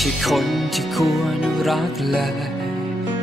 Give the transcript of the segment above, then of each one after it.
ไม่ใช่คนที่ควรรักเลย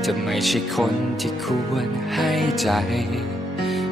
จะไม่ใช่คนที่ควรให้ใจ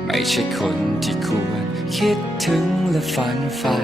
ไม่ใช่คนที่ควรคิดถึงและฝันใฝ่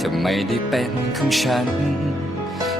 จะไม่ได้เป็นของฉัน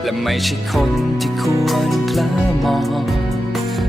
และไม่ใช่คนที่ควรเพลอมอง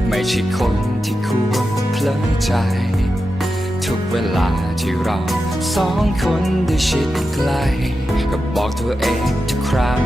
ไม่ใช่คนที่ควรเพลอใจ ทุกเวลาที่เราสองคนได้ชิดใกล้ก็บอกตัวเองทุกครั้ง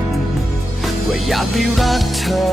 ว่าอยากไปรักเธอ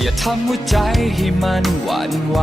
อย่าทำหัวใจให้มันหวั่นไหว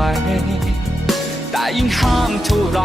แต่ยิ่งห้ามเท่าไร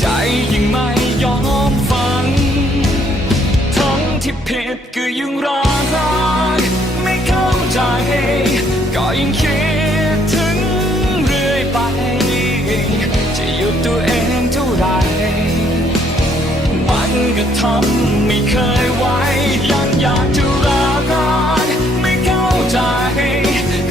ใจยิ่งไม่ยอมฟัง ทั้งที่ผิดก็ยังรักไม่เข้าใจ ก็ยังคิดถึงเรื่อยไป จะหยุดตัวเองเท่าไหรมันก็ทำ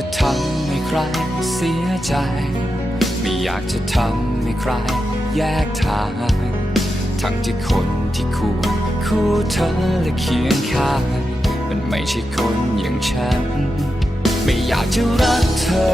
จะทำให้ใครเสียใจ ไม่อยากจะทำให้ใครแยกทาง ทั้งที่คนที่คู่คู่เธอและเคียงข้างมันไม่ใช่คนอย่างฉัน ไม่อยากจะรักเธอ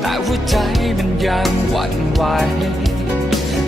แต่หัวใจมันยังหวั่นไหว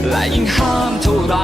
และยิ่งห้ามเท่าไร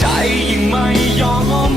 ใจยิ่งไม่ยอม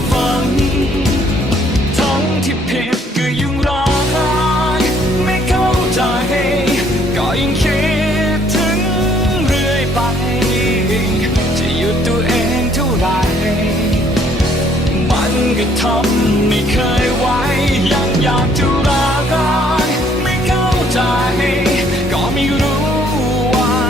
ไป จะหยุดตัวเองเท่าไหรมันก็ทำไม่เคยไหว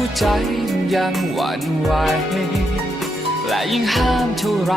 หัวใจมันยังหวั่นไหวและยิ่งห้ามเท่าไร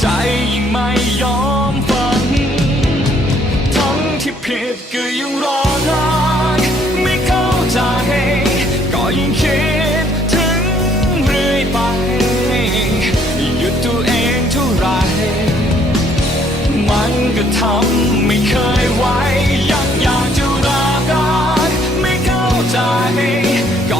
ใจยิ่งไม่ยอมฟัง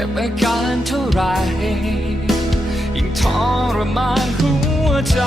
เก็บอาการเท่าไหรยิ่งทรมานหัวใจ